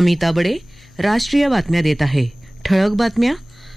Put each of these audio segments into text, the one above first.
अमिता बडे राष्ट्रीय बातम्या देत आहे. ठळक बातम्या.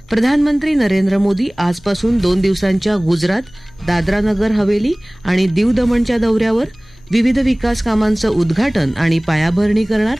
प्रधानमंत्री नरेंद्र मोदी आजपासून दोन दिवसांच्या गुजरात दादरा नगर हवेली आणि दीव दमणच्या दौऱ्यावर विविध विकास कामांचं उद्घाटन आणि पायाभरणी करणार.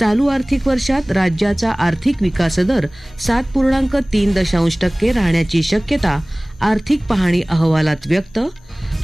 चालू आर्थिक वर्षात राज्याचा आर्थिक विकास दर सात पूर्णांक तीन दशांश टक्के राहण्याची शक्यता आर्थिक पाहणी अहवालात व्यक्त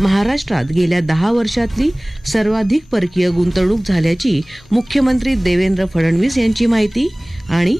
महाराष्ट्रात गेल्या दहा वर्षातली सर्वाधिक परकीय गुंतवणूक झाल्याची मुख्यमंत्री देवेंद्र फडणवीस यांची माहिती आणि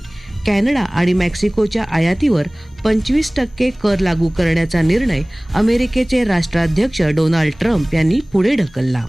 कॅनडा आणि मेक्सिकोच्या आयातीवर पंचवीस टक्के कर लागू करण्याचा निर्णय अमेरिकेचे राष्ट्राध्यक्ष डोनाल्ड ट्रम्प यांनी पुढे ढकलला.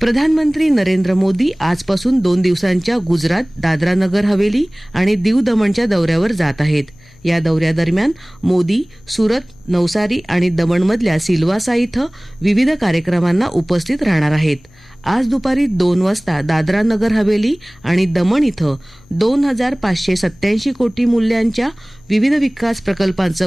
प्रधानमंत्री नरेंद्र मोदी आजपासून दोन दिवसांच्या गुजरात दादरा नगर हवेली आणि दीव दमणच्या दौऱ्यावर जात आहेत. या दौऱ्यादरम्यान मोदी सुरत नवसारी आणि दमणमधल्या सिल्वासा इथं विविध कार्यक्रमांना उपस्थित राहणार आहेत. आज दुपारी दोन वाजता दादरा नगर हवेली आणि दमण इथं दोन हजार पाचशे सत्याऐंशी कोटी मूल्यांच्या विविध विकास प्रकल्पांचं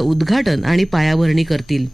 उद्घाटन आणि पायाभरणी करतील.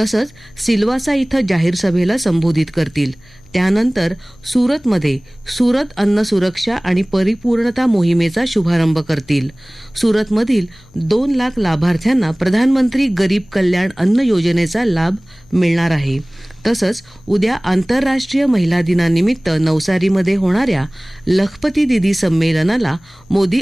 तसंच सिल्वासा इथं जाहीर सभेला संबोधित करतील. त्यानंतर सुरतमध्ये सुरत अन्न सुरक्षा आणि परिपूर्णता मोहिमेचा शुभारंभ करतील. सुरतमधील दोन लाख लाभार्थ्यांना प्रधानमंत्री गरीब कल्याण अन्न योजनेचा लाभ मिळणार आहे. तसंच उद्या आंतरराष्ट्रीय महिला दिनानिमित्त नवसारीमध्ये होणाऱ्या लखपती दिदी संमेलनाला मोदी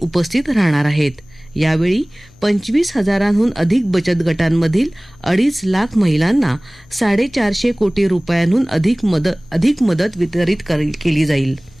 उपस्थित राहणार आहेत. यावेळी पंचवीस हजारांहून अधिक बचत गटांमधील अडीच लाख महिलांना साडेचारशे कोटी रुपयांहून अधिक मदत अधिक मदत वितरित केली जाईल.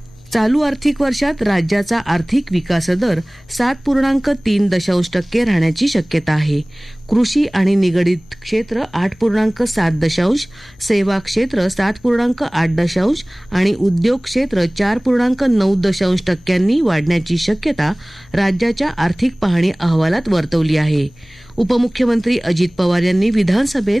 चालू आर्थिक वर्षात राज्याचा आर्थिक विकास दर सात पूर्णांक तीन दशांश टक्के राहण्याची शक्यता आहे. कृषी आणि निगडित क्षेत्र आठ पूर्णांक सात दशांश सेवा क्षेत्र सात पूर्णांक आठ दशांश आणि उद्योग क्षेत्र चार पूर्णांक नऊ दशांश टक्क्यांनी वाढण्याची शक्यता राज्याच्या आर्थिक पाहणी अहवालात वर्तवली आहे. उपमुख्यमंत्री अजित पवार यांनी विधानसभेत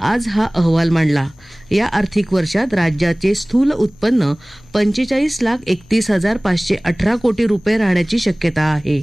आज हा अहवाल मांडला. या आर्थिक वर्षात राज्याचे स्थूल उत्पन्न पंचेचाळीस लाख एकतीस हजार पाचशे अठरा कोटी रुपये राहण्याची शक्यता आहे.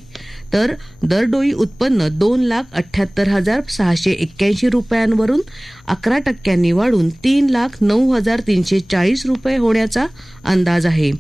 तर दरडोई उत्पन्न दोन लाख अठ्याहत्तर हजार सहाशे एक्क्याऐंशी रुपयांवरून अकरा टक्क्यांनी वाढून तीन लाख नऊ हजार तीनशे चाळीस रुपये होण्याचा अंदाज आहे.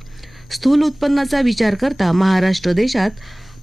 स्थूल उत्पन्नाचा विचार करता महाराष्ट्र देशात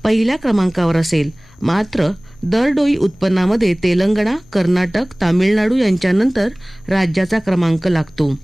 पहिल्या क्रमांकावर असेल. मात्र दरडोई उत्पन्नामध्ये तेलंगणा कर्नाटक तामिळनाडू यांच्यानंतर राज्याचा क्रमांक लागतो.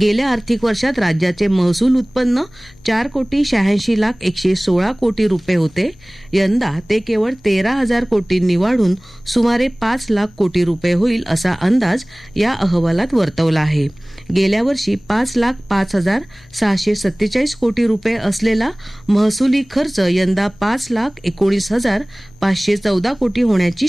गेल्या आर्थिक वर्षात राज्याचे महसूल उत्पन्न चार कोटी शहाऐंशी लाख एकशे सोळा कोटी रुपये होते. यंदा ते केवळ तेरा हजार कोटींनी वाढून सुमारे पाच लाख कोटी रुपये होईल असा अंदाज या अहवालात वर्तवला आहे. गेल्या वर्षी पाच लाख पाच हजार सहाशे सत्तेचाळीस कोटी रुपये असलेला महसुली खर्च यंदा पाच लाख एकोणीस हजार पाचशे चौदा कोटी होण्याची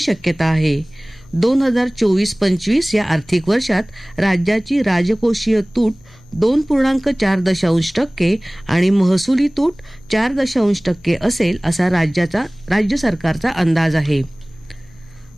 शक्यता आहे. दोन हजार चोवीस पंचवीस या आर्थिक वर्षात राज्याची राजकोषीय तूट दोन पूर्णांक चार दशांश टक्के आणि महसुली तूट चार दशांश टक्के असेल असा राज्याचा राज्य सरकारचा अंदाज आहे.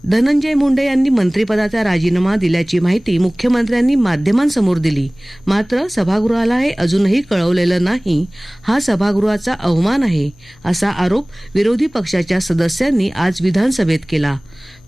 धनंजय मुंडे यांनी मंत्रिपदाचा राजीनामा दिल्याची माहिती मुख्यमंत्र्यांनी माध्यमांसमोर दिली. मात्र सभागृहाला हे अजूनही कळवलेलं नाही हा सभागृहाचा अवमान आहे असा आरोप विरोधी पक्षाच्या सदस्यांनी आज विधानसभेत केला.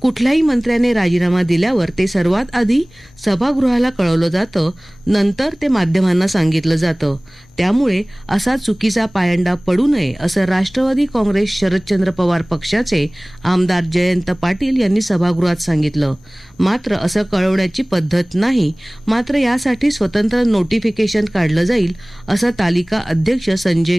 कुठल्याही मंत्र्याने राजीनामा दिल्यावर ते सर्वात आधी सभागृहाला कळवलं जातं नंतर ते माध्यमांना सांगितलं जातं. त्यामुळे असा चुकीचा पायंडा पडू नये असं राष्ट्रवादी काँग्रेस शरदचंद्र पवार पक्षाचे आमदार जयंत पाटील यांनी सभागृहात सांगितलं. मात्र असं कळवण्याची पद्धत नाही मात्र यासाठी स्वतंत्र नोटिफिकेशन काढलं जाईल असं तालिका अध्यक्ष संजय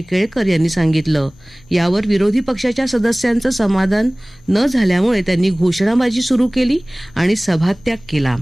केळकर यांनी सांगितलं. यावर विरोधी पक्षाच्या सदस्यांचं समाधान न झाल्यामुळे त्यांनी घोषणा घोषणाबाजी सुरू केली आणि सभात्याग केला.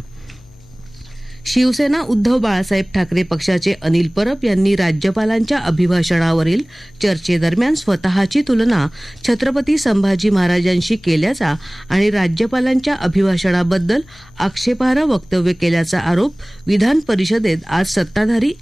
शिवसेना उद्धव बाळासाहेब ठाकरे पक्षाचे अनिल परब यांनी राज्यपालांच्या अभिभाषणावरील चर्चेदरम्यान स्वतःची तुलना छत्रपती संभाजी महाराजांशी केल्याचा आणि राज्यपालांच्या अभिभाषणाबद्दल आक्षेपार्ह वक्तव्य केल्याचा आरोप विधान परिषदेत आज सत्ताधारी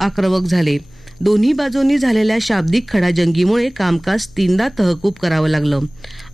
आक्रमक झाले. दोन्ही बाजूंनी झालेल्या शाब्दिक खडाजंगीमुळे कामकाज तीनदा तहकूब करावं लागलं.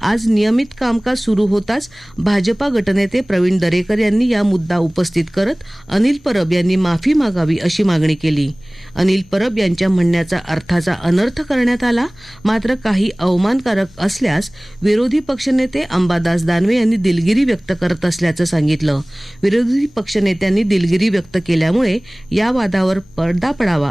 आज नियमित कामकाज सुरू होताच भाजपा गटनेते प्रवीण दरेकर यांनी या मुद्दा उपस्थित करत अनिल परब यांनी माफी मागावी अशी मागणी केली. अनिल परब यांच्या म्हणण्याचा अर्थाचा अनर्थ करण्यात आला मात्र काही अवमानकारक असल्यास विरोधी पक्षनेते अंबादास दानवे यांनी दिलगिरी व्यक्त करत असल्याचं सांगितलं. विरोधी पक्षनेत्यांनी दिलगिरी व्यक्त केल्यामुळे या वादावर पडदा पडावा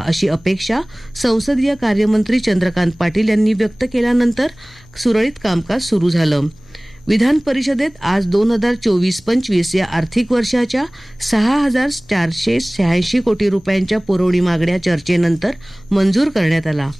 अशी अपेक्षा संसदीय कार्यमंत्री चंद्रकांत पाटील यांनी व्यक्त केल्यानंतर सुरळीत कामकाज सुरू झालं. विधान परिषदेत आज दोन हजार चोवीस पंचवीस या आर्थिक वर्षाच्या सहा हजार चारशे शहाऐंशी कोटी रुपयांच्या पुरवणी मागण्या चर्चेनंतर मंजूर करण्यात आला.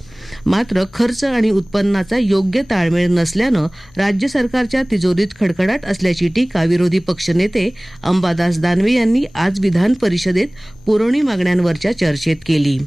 मात्र खर्च आणि उत्पन्नाचा योग्य ताळमेळ नसल्यानं राज्य सरकारच्या तिजोरीत खडखडाट असल्याची टीका विरोधी पक्षनेते अंबादास दानवे यांनी आज विधान परिषदेत पुरवणी मागण्यांवरच्या चर्चेत केली.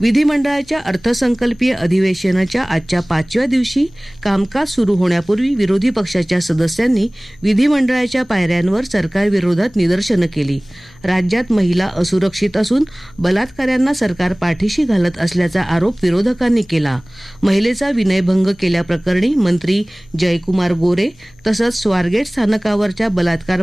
विधिमंडळाच्या अर्थसंकल्पीय अधिवेशनाच्या आजच्या पाचव्या दिवशी कामकाज सुरू होण्यापूर्वी विरोधी पक्षाच्या सदस्यांनी विधिमंडळाच्या पायऱ्यांवर सरकारविरोधात निदर्शनं केली. राज्यात महिला असुरक्षित असून बलात्काऱ्यांना सरकार पाठीशी घालत असल्याचा आरोप विरोधकांनी केला. महिलेचा विनयभंग केल्याप्रकरणी मंत्री जयकुमार गोरे तसंच स्वारगेट स्थानकावरच्या बलात्कार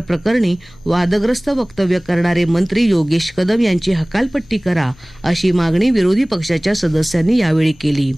प्रकरणी वादग्रस्त वक्तव्य करणारे मंत्री योगेश कदम यांची हकालपट्टी करा अशी मागणी विरोधी पक्षाच्या सदस्यांनी यावेळी केली.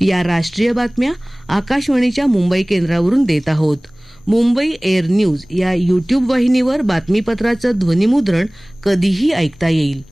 या राष्ट्रीय बातम्या आकाशवाणीच्या मुंबई केंद्रावरून देत आहोत. मुंबई एअर न्यूज या युट्यूब वाहिनीवर बातमीपत्राचं ध्वनिमुद्रण कधीही ऐकता येईल.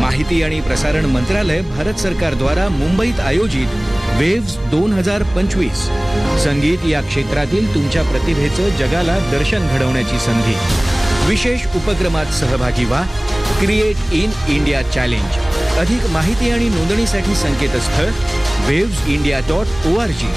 माहिती आणि प्रसारण मंत्रालय भारत सरकारद्वारा मुंबईत आयोजित वेव्स दोन हजार पंचवीस. संगीत या क्षेत्रातील तुमच्या प्रतिभेचं जगाला दर्शन घडवण्याची संधी. विशेष उपक्रमात सहभागी व्हा. क्रिएट इन इंडिया चॅलेंज अधिक माहिती आणि नोंदणीसाठी संकेतस्थळ waves India dot O R G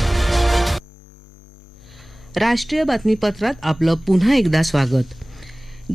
राष्ट्रीय बातमीपत्रात आपलं पुन्हा एकदा स्वागत.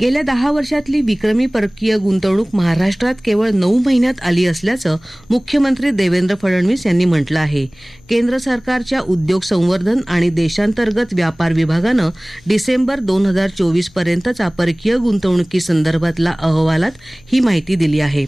गेल्या दहा वर्षातली विक्रमी परकीय गुंतवणूक महाराष्ट्रात केवळ नऊ महिन्यात आली असल्याचं मुख्यमंत्री देवेंद्र फडणवीस यांनी म्हटलं आहे. केंद्र सरकारच्या उद्योग संवर्धन आणि देशांतर्गत व्यापार विभागानं डिसेंबर दोन हजार चोवीस पर्यंतचा परकीय गुंतवणुकीसंदर्भातला अहवालात ही माहिती दिली आहे.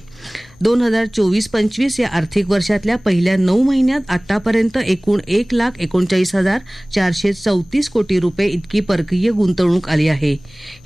दोन हजार चोवीस पंचवीस या आर्थिक वर्षातल्या पहिल्या नऊ महिन्यात आतापर्यंत एकूण एक लाख एकोणचाळीस हजार चारशे चौतीस कोटी रुपये इतकी परकीय गुंतवणूक आली आहे.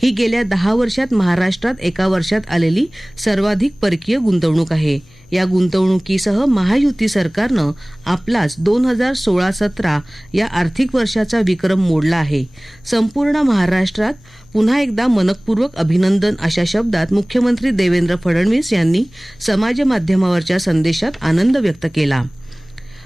ही गेल्या दहा वर्षात महाराष्ट्रात एका वर्षात आलेली सर्वाधिक परकीय गुंतवणूक आहे. या गुंतवणुकीसह महायुती सरकारनं आपलाच दोन हजार सोळा सतरा या आर्थिक वर्षाचा विक्रम मोडला आहे. संपूर्ण महाराष्ट्रात पुन्हा एकदा मनपूर्वक अभिनंदन अशा शब्दात मुख्यमंत्री देवेंद्र फडणवीस यांनी समाजमाध्यमावरच्या संदेशात आनंद व्यक्त केला.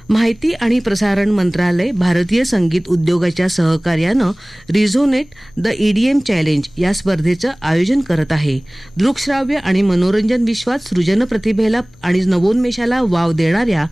माहिती आणि प्रसारण मंत्रालय भारतीय संगीत उद्योगाच्या सहकार्यानं रिझोनेट द ईडीएम चॅलेंज या स्पर्धेचं आयोजन करत आहे. दृकश्राव्य आणि मनोरंजन विश्वात सृजन प्रतिभेला आणि नवोन्मेषाला वाव देणाऱ्या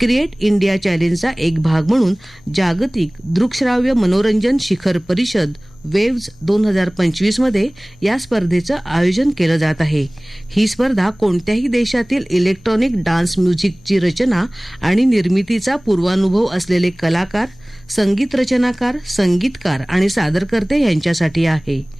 क्रिएट इंडिया चॅलेंजचा एक भाग म्हणून जागतिक दृकश्राव्य मनोरंजन शिखर परिषद वेव्ज दोन हजार पंचवीसमध्ये या स्पर्धेचं आयोजन केलं जात आहे. ही स्पर्धा कोणत्याही देशातील इलेक्ट्रॉनिक डान्स म्युझिकची रचना आणि निर्मितीचा पूर्वानुभव असलेले कलाकार संगीत रचनाकार संगीतकार आणि सादरकर्ते यांच्यासाठी आहे.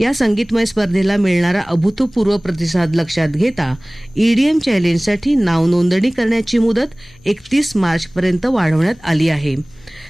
या संगीतमय स्पर्धेला मिळणारा अभूतपूर्व प्रतिसाद लक्षात घेता ईडीएम चॅलेंजसाठी नाव नोंदणी करण्याची मुदत एकतीस मार्चपर्यंत वाढवण्यात आली आहे.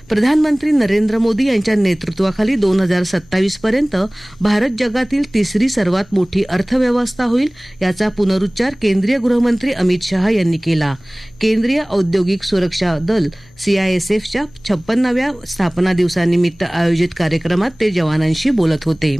प्रधानमंत्री नरेंद्र मोदी यांच्या नेतृत्वाखाली दोन हजार सत्तावीस पर्यंत भारत जगातील तिसरी सर्वात मोठी अर्थव्यवस्था होईल याचा पुनरुच्चार केंद्रीय गृहमंत्री अमित शहा यांनी केला. केंद्रीय औद्योगिक सुरक्षा दल सीआयएसएफच्या छप्पन्नाव्या स्थापना दिवसानिमित्त आयोजित कार्यक्रमात ते जवानांशी बोलत होते.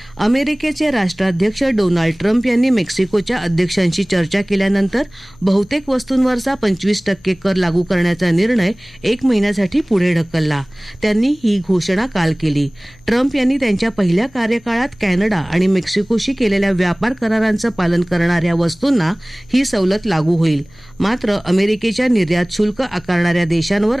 अमेरिकेचे राष्ट्राध्यक्ष डोनाल्ड ट्रम्प यांनी मेक्सिकोच्या अध्यक्षांशी चर्चा केल्यानंतर बहुतेक वस्तूंवरचा पंचवीस टक्के कर लागू करण्याचा निर्णय एक महिन्यासाठी पुढे ढकलला. त्यांनी ही घोषणा काल केली. ट्रम्प यांनी त्यांच्या पहिल्या कार्यकाळात कॅनडा आणि मेक्सिकोशी केलेल्या व्यापार करारांचं पालन करणाऱ्या वस्तूंना ही सवलत लागू होईल. मात्र अमेरिकेच्या निर्यात शुल्क आकारणाऱ्या देशांवर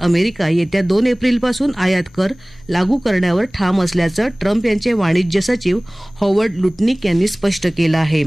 अमेरिका येत्या दोन एप्रिलपासून आयात कर लागू करण्यावर ठाम असल्याचं ट्रम्प यांचे वाणिज्य सचिव हॉवर्ड लुटनिक यांनी स्पष्ट केलं आहे.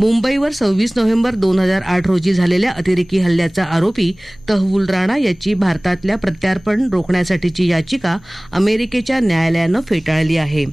मुंबईवर सव्वीस नोव्हेंबर दोन हजार आठ रोजी झालेल्या अतिरेकी हल्ल्याचा आरोपी तहवूल राणा याची भारतातल्या प्रत्यार्पण रोखण्यासाठीची याचिका अमेरिकेच्या न्यायालयानं फेटाळली आहे.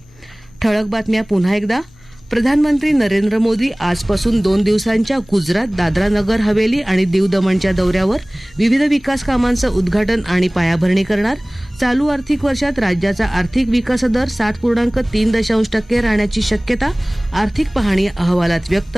ठळक बातम्या पुन्हा एकदा. प्रधानमंत्री नरेंद्र मोदी आजपासून दोन दिवसांच्या गुजरात दादरा नगर हवेली आणि दीव दमणच्या दौऱ्यावर विविध विकास कामांचं उद्घाटन आणि पायाभरणी करणार. चालू आर्थिक वर्षात राज्याचा आर्थिक विकास दर सात पूर्णांक तीन दशांश टक्के राहण्याची शक्यता आर्थिक पाहणी अहवालात व्यक्त.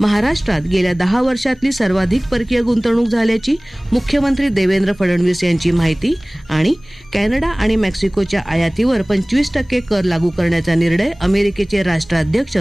महाराष्ट्रात गेल्या दहा वर्षातली सर्वाधिक परकीय गुंतवणूक झाल्याची मुख्यमंत्री देवेंद्र फडणवीस यांची माहिती आणि कॅनडा आणि मेक्सिकोच्या आयातीवर पंचवीस टक्के कर लागू करण्याचा निर्णय अमेरिकेचे राष्ट्राध्यक्ष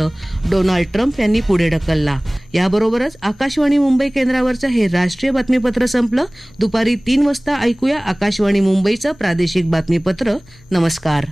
डोनाल्ड ट्रम्प यांनी पुढे ढकलला. याबरोबरच आकाशवाणी मुंबई केंद्रावरचं हे राष्ट्रीय बातमीपत्र संपलं. दुपारी तीन वाजता ऐकूया आकाशवाणी मुंबईचं प्रादेशिक बातमीपत्र. नमस्कार.